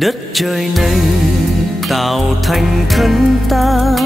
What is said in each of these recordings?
đất trời này tạo thành thân ta,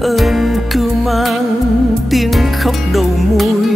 ơn cứu mang tiếng khóc đầu môi,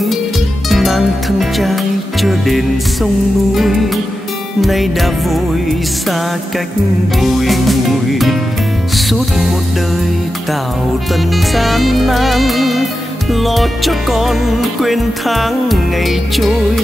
mang thân trai chưa đền sông núi. Nay đã vội xa cách bùi ngùi, suốt một đời tạo tần gian nan. Lo cho con quên tháng ngày trôi,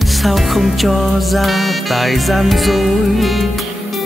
sao không cho ra tài gian dối?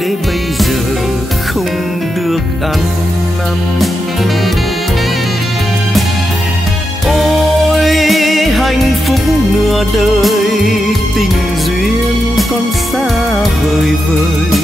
Để bây giờ không được ăn năn. Ôi, hạnh phúc nửa đời, tình duyên con xa vời vời.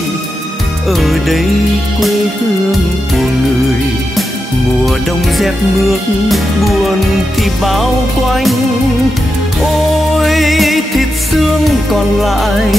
Ở đây quê hương của người, mùa đông rét mướt buồn thì bao quanh. Ôi, thịt xương còn lại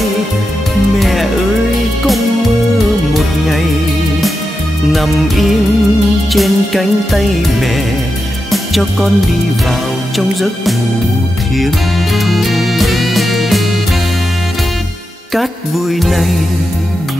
nằm im trên cánh tay mẹ, cho con đi vào trong giấc ngủ thiêng thu cát bụi này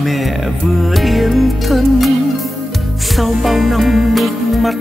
mẹ vừa yên thân, sau bao năm nước mắt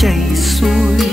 chảy xuôi,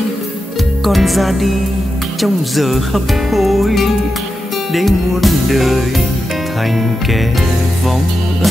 con ra đi trong giờ hấp hối, để muôn đời thành kẻ vong ân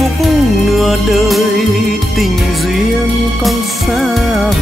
phúc nửa đời, tình duyên con xa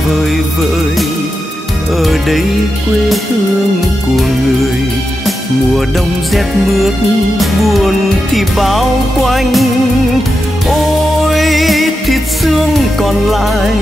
vời vợi. Ở đây quê hương của người, mùa đông rét mướt, buồn thì bao quanh. Ôi, thịt xương còn lại,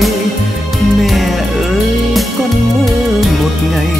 mẹ ơi, con mơ một ngày.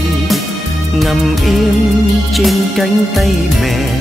Nằm yên trên cánh tay mẹ,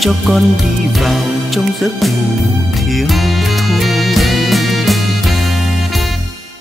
cho con đi vào trong giấc ngủ thiêng thu.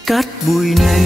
Cát bụi này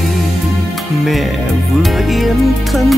mẹ vừa yên thân,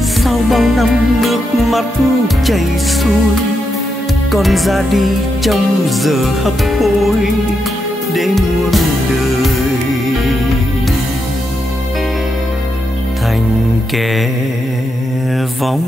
sau bao năm nước mắt chảy xuôi, con ra đi trong giờ hấp hối để muôn đời. Thành kẻ vong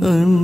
ơn